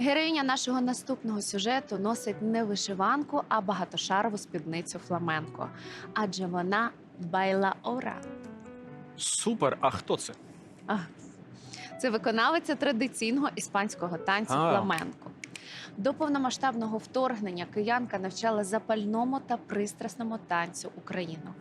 Героїня нашого наступного сюжету носить не вишиванку, а багатошарову спідницю фламенко, адже вона байла ора. Супер. А хто це? А, Це виконавиця традиційного іспанського танцю А. фламенко. До повномасштабного вторгнення киянка навчала запальному та пристрасному танцю українок.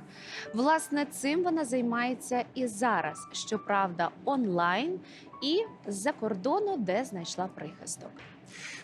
Власне, цим вона займається і зараз, щоправда, онлайн і з-за кордону, де знайшла прихисток.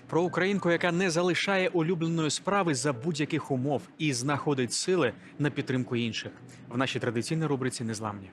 Про українку, яка не залишає улюбленої справи за будь-яких умов і знаходить сили на підтримку інших в нашій традиційній рубриці Незламні.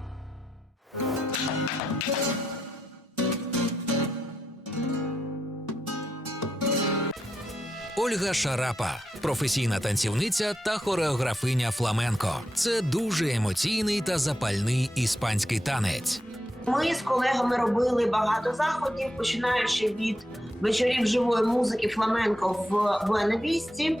Ольга Шарапа, професійна танцівниця та хореографиня фламенко. Це дуже емоційний та запальний іспанський танець. Ми з колегами робили багато заходів, починаючи від вечорів живої музики фламенко в Буенавісті е,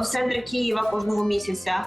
в центрі Києва кожного місяця,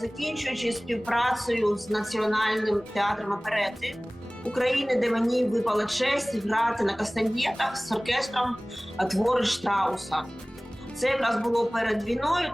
закінчуючи співпрацею з національним театром оперети України, де мені випала честь грати на кастаньєтах з оркестром е, твори Штрауса. Це якраз було перед війною.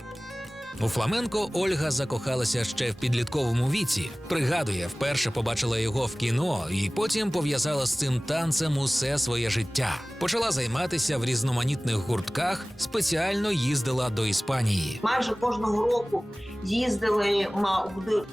У фламенко Ольга закохалася ще в підлітковому віці. Пригадує, вперше побачила його в кіно і потім пов'язала з цим танцем усе своє життя. Почала займатися в різноманітних гуртках, спеціально їздила до Іспанії. майже кожного року їздили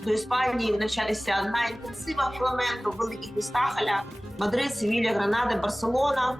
до, Іспанії навчатися на інтенсивах фламенко в великих містах аля Мадрид, Севілля, Гранада, Барселона.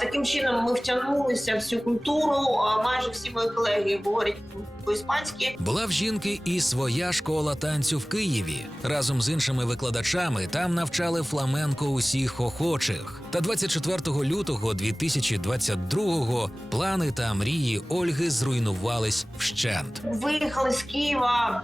Таким чином ми втягнулися в цю культуру. Майже всі мої колеги говорять по-іспанськи. Була в жінки і своя школа танцю в Києві. Разом з іншими викладачами там навчали фламенко усіх охочих. Та 24 лютого 2022-го плани та мрії Ольги зруйнувались вщент. Виїхали з Києва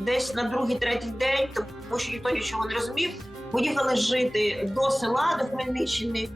десь на другий третій день, тому що ніхто нічого не розумів. Поїхали жити до села, до Хмельниччини,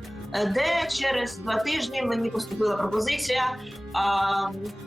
де через два тижні мені поступила пропозиція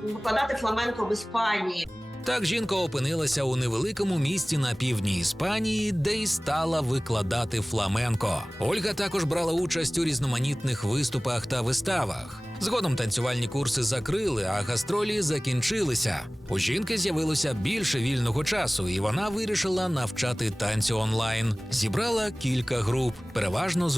викладати фламенко в Іспанії. Так жінка опинилася у невеликому місті на півдні Іспанії, де й стала викладати фламенко. Ольга також брала участь у різноманітних виступах та виставах. Згодом танцювальні курси закрили, а гастролі закінчилися. У жінки з'явилося більше вільного часу, і вона вирішила навчати танцю онлайн. Зібрала кілька груп, переважно з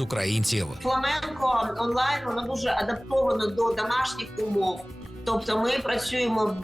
українців. Фламенко онлайн воно дуже адаптовано до домашніх умов. Тобто ми працюємо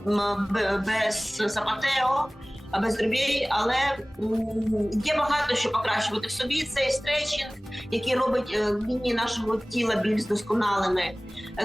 без запатео, без дробій, але є багато що покращувати в собі. Цей стретчинг, який робить е, лінії нашого тіла більш досконалими.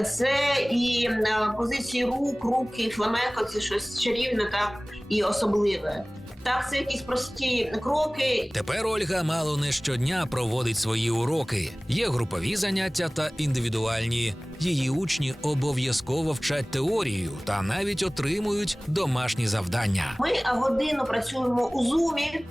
Це і е, позиції рук, руки, фламенко це щось чарівне так і особливе. Так, це якісь прості кроки, Тепер Ольга мало не щодня проводить свої уроки. Є групові заняття та індивідуальні. Її учні обов'язково вчать теорію та навіть отримують домашні завдання. Ми годину працюємо у зумі,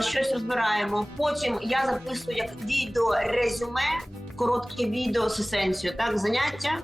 щось розбираємо. Потім я записую як відео резюме, коротке відео з есенцією, так заняття.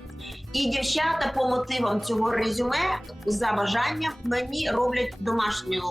І дівчата по мотивам цього резюме за бажанням мені роблять домашню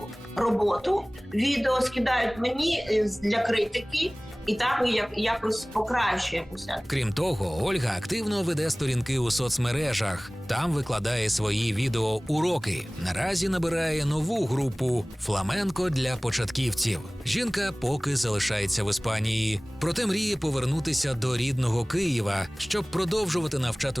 роботу. Відео скидають мені е, для критики, і так як якось покращуємося. Крім того, Ольга активно веде сторінки у соцмережах. Там викладає свої відеоуроки. Наразі набирає нову групу Фламенко для початківців. Жінка поки залишається в Іспанії, проте мріє повернутися до рідного Києва, щоб продовжувати навчати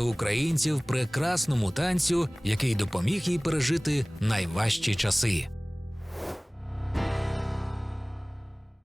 українців прекрасному танцю, який допоміг їй пережити найважчі часи.